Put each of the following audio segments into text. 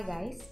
Hi guys.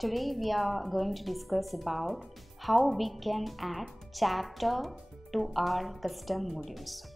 Today we are going to discuss about how we can add chatter to our custom modules.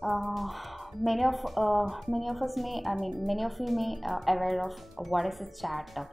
Uh, many of uh, many of us may I mean many of you may uh, aware of what is a chatter.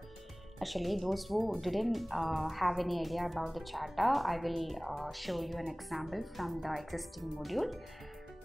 Actually, those who didn't uh, have any idea about the chatter, I will uh, show you an example from the existing module.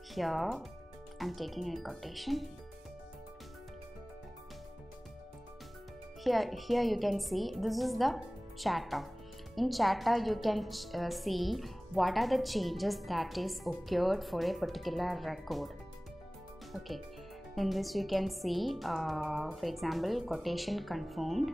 Here, I'm taking a quotation. Here here you can see this is the chatter. In chatter you can uh, see what are the changes that is occurred for a particular record. Okay. In this you can see uh, for example quotation confirmed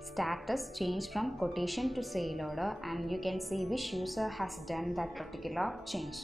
status changed from quotation to sale order and you can see which user has done that particular change.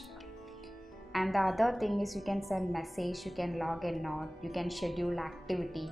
And the other thing is you can send message you can log a note you can schedule activity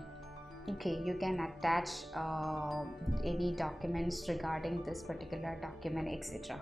okay you can attach uh, any documents regarding this particular document etc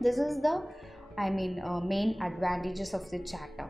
this is the i mean uh, main advantages of the chatter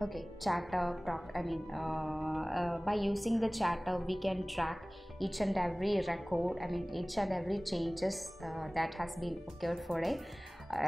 okay chatter i mean uh, uh, by using the chatter we can track each and every record i mean each and every changes uh, that has been occurred for a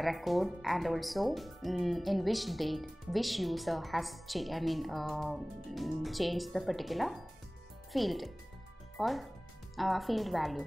record and also um, in which date which user has cha- i mean uh, changed the particular field or uh, field value.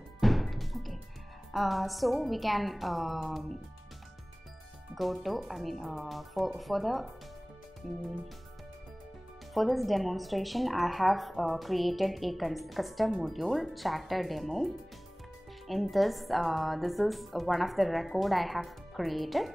Okay. Uh, so we can um, go to i mean uh, for for the um, for this demonstration i have uh, created a custom module chatter demo. In this uh, this is one of the record i have created.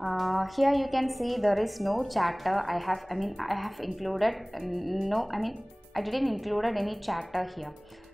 Uh, here you can see there is no chatter i have i mean i have included no i mean I didn't included any chatter here.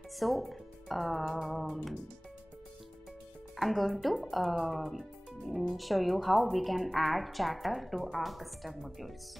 So um, I'm going to uh, show you how we can add chatter to our custom modules.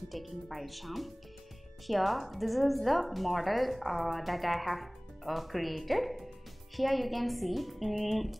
I'm taking PyCharm here this is the model uh, that I have uh, created. Here you can see um,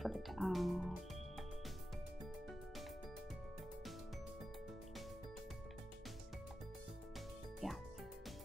for the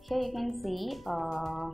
here you can see uh,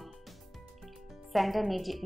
send a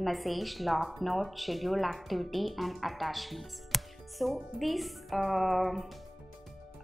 message log note schedule activity and attachments. So these uh,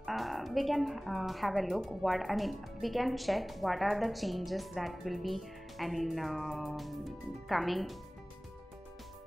uh, we can uh, have a look what i mean we can check what are the changes that will be i mean um, coming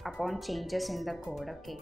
upon changes in the code okay?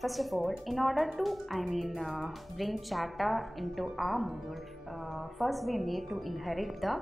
First of all in order to i mean uh, bring chatter into our module uh, first we need to inherit the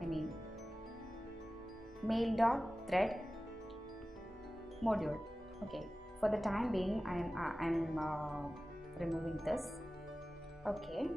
I mean mail dot thread module. Okay for the time being I am uh, I am uh, removing this. Okay.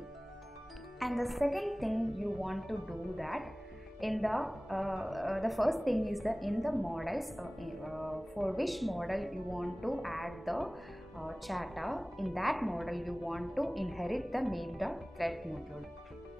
And the second thing you want to do that in the uh, uh the first thing is the in the models uh, uh, for which model you want to add the chatter in that model you want to inherit the mail dot thread module.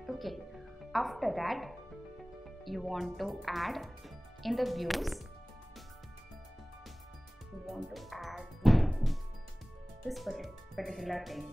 Okay. After that you want to add in the views. You want to add this particular thing.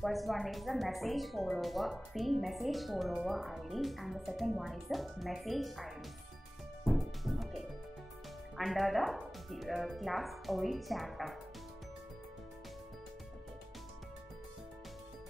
First one is the message follower field message follower id and the second one is the message id okay. Under the uh, class OE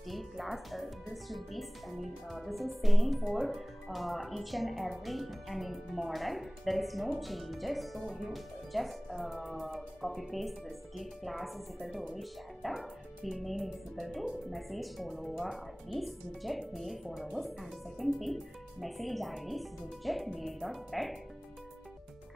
chatter class uh, this should be I mean uh, this is same for uh, each and every I mean model. There is no changes so you just uh, copy paste this. Div class is equal to chatter field name is equal to message follower IDs widget mail followers and the second thing message IDs widget mail dot pet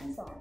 and so on.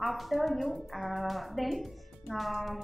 After you uh, then uh,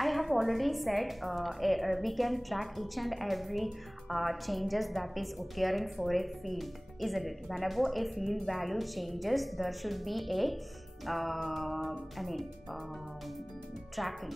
I have already said uh, uh, we can track each and every uh, changes that is occurring for a field isn't it? Whenever a field value changes there should be a uh, I mean um, tracking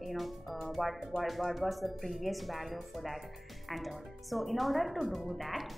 you know uh, what, what what was the previous value for that and all. So in order to do that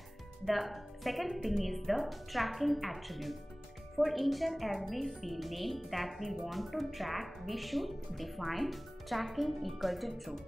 the second thing is the tracking attribute for each and every field name that we want to track, we should define tracking equal to true.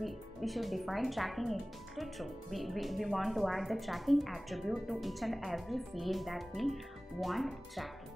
we, we should define tracking equal to true. We, we, we want to add the tracking attribute to each and every field that we want tracking.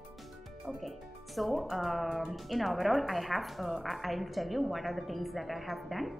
Okay, so um, in overall, I have uh, I, I will tell you what are the things that I have done.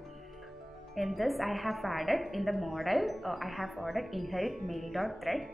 In this, I have added in the model, uh, I have added inherit mail dot thread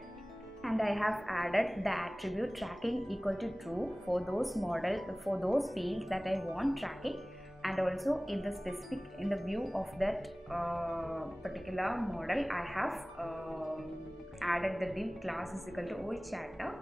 and I have added the attribute tracking equal to true for those model for those fields that I want tracking. And also in the specific in the view of that uh, particular model I have um, added the div class is equal to o chatter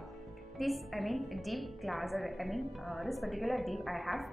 this I mean div class or I mean uh, this particular div I have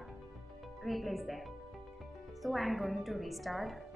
replaced there. So I am going to restart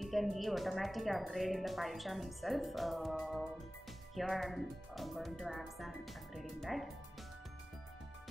you can give automatic upgrade in the PyCharm itself. Uh, here I'm uh, going to add some upgrading that.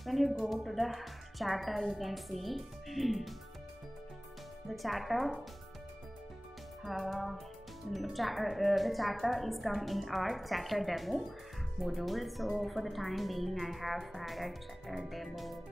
When you go to the chatter, you can see the chatter. Uh, cha uh, the chatter is come in our chatter demo module. So for the time being, I have added chatter demo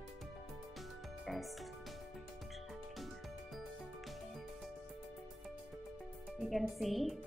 you can see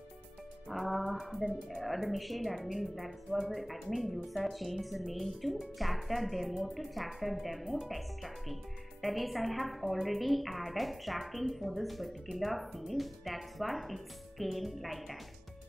uh, the uh, the Mitchell admin that was the admin user changed the name to chatter demo to chatter demo test tracking. That is i have already added tracking for this particular field. That's why it came like that.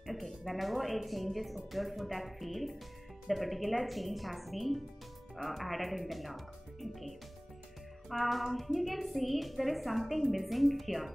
Okay whenever a change is occurred for that field the particular change has been uh, added in the log. Okay. Um, you can see there is something missing here.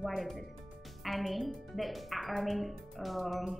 What is it I mean the I mean um,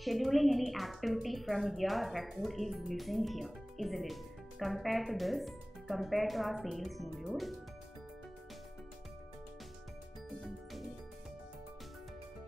scheduling any activity from your record is missing here isn't it? Compared to this compared to our sales module.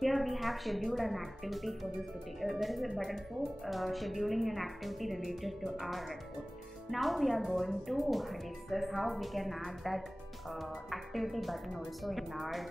Here we have scheduled an activity for this particular uh, there is a button for uh, scheduling an activity related to our record. Now we are going to discuss how we can add that uh, activity button also in our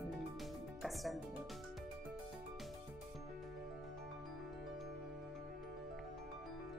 um, custom code.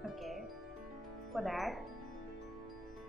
Okay, for that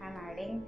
I'm adding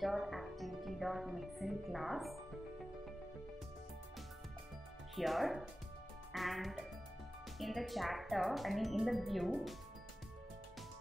mail.activity.mixin class. Here. And in the chatter I mean in the view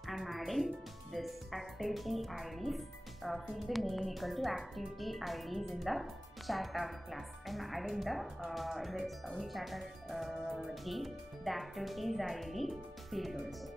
I'm adding this activity IDs uh, field the name equal to activity IDs in the chatter class. I'm adding the uh, in the uh, chatter uh, the activities ID field also.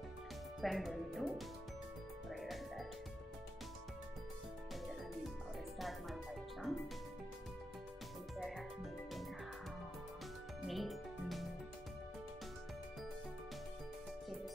So I'm going to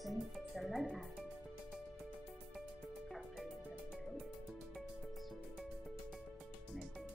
using the.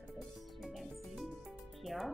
So see here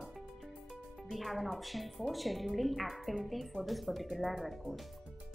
we have an option for scheduling activity for this particular record.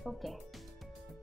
Okay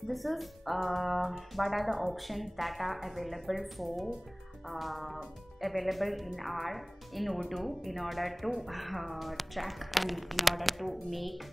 this is uh, what are the options that are available for uh, available in our in Odoo in order to uh, track and in order to make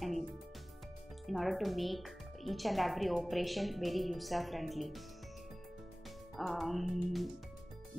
and in order to make each and every operation very user friendly. Um,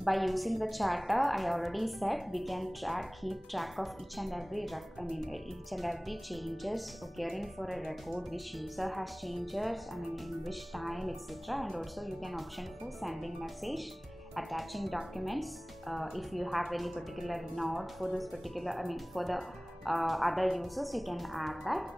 by using the chatter i already said we can track keep track of each and every i mean each and every changes occurring for a record which user has changes i mean in which time etc and also you can option for sending message attaching documents uh, if you have any particular node for this particular i mean for the uh, other users you can add that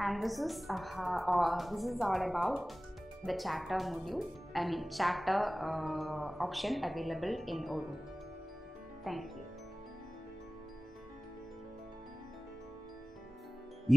and this is uh, uh this is all about the chatter module i mean chatter uh, option available in odoo thank you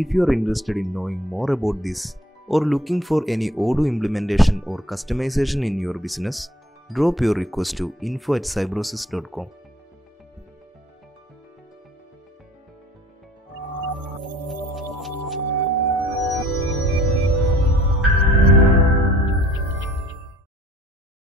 if you are interested in knowing more about this or looking for any odoo implementation or customization in your business drop your request to info at cybrosys.com.